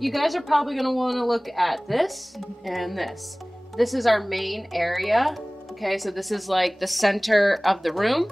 you guys are probably going to want to look at this and this. This is our main area. Okay, so this is like the center of the room.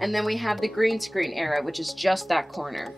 And then we have the green screen area, which is just that corner.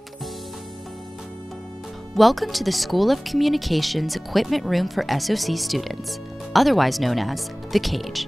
Welcome to the School of Communications Equipment Room for SOC students, otherwise known as the CAGE.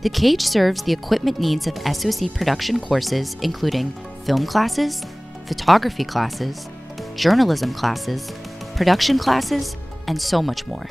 The CAGE serves the equipment needs of SOC production courses, including film classes, photography classes, journalism classes, production classes, and so much more.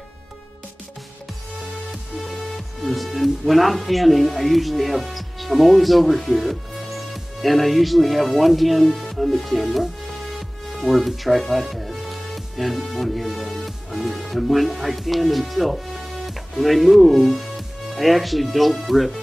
When I'm panning, I usually have, I'm always over here, and I usually have one hand on the camera or the tripod head, and one hand on, on here. And when I pan and tilt, when I move, I actually don't grip,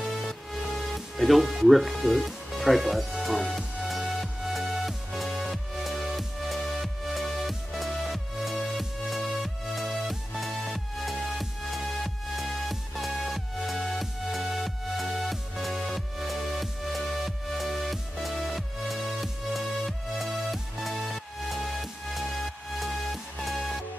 I don't grip the tripod on.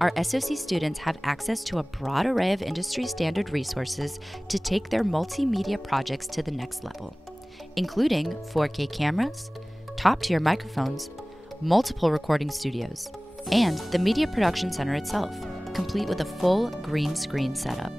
Our SOC students have access to a broad array of industry standard resources to take their multimedia projects to the next level, including 4K cameras, top tier microphones, multiple recording studios, and the Media Production Center itself, complete with a full green screen setup.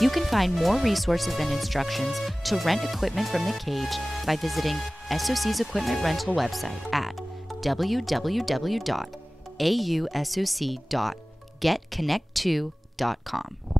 You can find more resources and instructions to rent equipment from the cage by visiting SOC's equipment rental website at www.ausoc.getconnect2.com.